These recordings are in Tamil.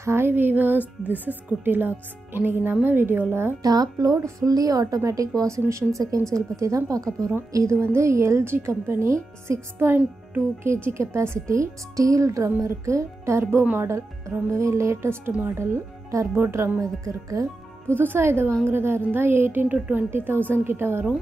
ஹாய் வீவர்ஸ் திஸ் இஸ் குட்டி லாக்ஸ் இன்னைக்கு நம்ம வீடியோவில் top load fully automatic washing machine second sale பற்றி தான் பார்க்க போகிறோம் இது வந்து LG company six point two KG capacity steel drum இருக்குது டர்போ மாடல் ரொம்பவே லேட்டஸ்ட் மாடல் டர்போ ட்ரம் இதுக்கு இருக்குது புதுசாக இதை வாங்குறதா இருந்தால் எயிட்டீன் டு டுவெண்ட்டி தௌசண்ட் கிட்ட வரும்.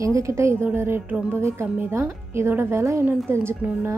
எங்ககிட்ட இதோட ரேட் ரொம்பவே கம்மி தான் இதோட விலை என்னன்னு தெரிஞ்சுக்கணுன்னா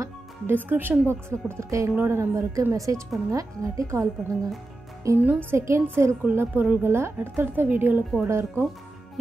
டிஸ்கிரிப்ஷன் பாக்ஸில் கொடுத்துருக்க எங்களோட நம்பருக்கு மெசேஜ் பண்ணுங்கள் இல்லாட்டி கால் பண்ணுங்கள் இன்னும் செகண்ட் சேலுக்குள்ள பொருள்களை அடுத்தடுத்த வீடியோவில் போட இருக்கோம்.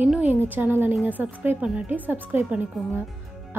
இன்னும் எங்கள் சேனலை நீங்கள் சப்ஸ்கிரைப் பண்ணாட்டி சப்ஸ்கிரைப் பண்ணிக்கோங்க.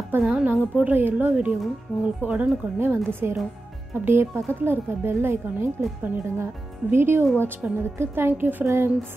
அப்போ தான் நாங்கள் போடுற எல்லா வீடியோவும் உங்களுக்கு உடனுக்குடனே வந்து சேரும். அப்படியே பக்கத்தில் இருக்க பெல் ஐக்கானையும் கிளிக் பண்ணிவிடுங்க வீடியோ வாட்ச் பண்ணதுக்கு தேங்க்யூ ஃப்ரெண்ட்ஸ்